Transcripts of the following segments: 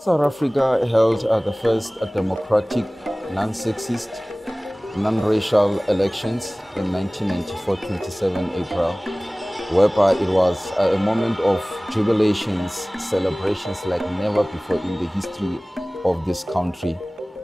South Africa held uh, the first uh, democratic, non-sexist, non-racial elections in 1994, 27 April, whereby it was uh, a moment of jubilations, celebrations like never before in the history of this country,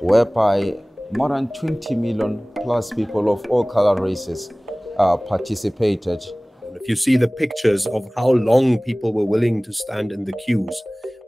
whereby more than 20 million plus people of all color races uh, participated. If you see the pictures of how long people were willing to stand in the queues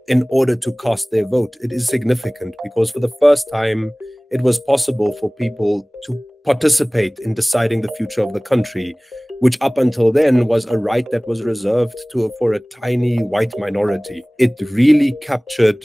in order to cast their vote, it is significant because for the first time, it was possible for people to participate in deciding the future of the country, which up until then was a right that was reserved to for a tiny white minority. It really captured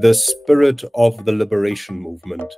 the spirit of the liberation movement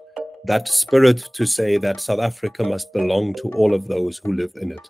that spirit to say that South Africa must belong to all of those who live in it.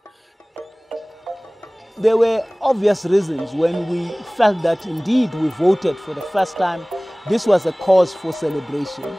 There were obvious reasons when we felt that indeed we voted for the first time. This was a cause for celebration.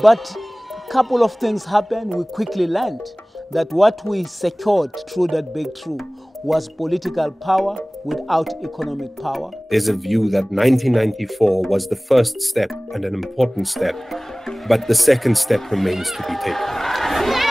But a couple of things happened. We quickly learned that what we secured through that breakthrough was political power without economic power. There's a view that 1994 was the first step and an important step, but the second step remains to be taken.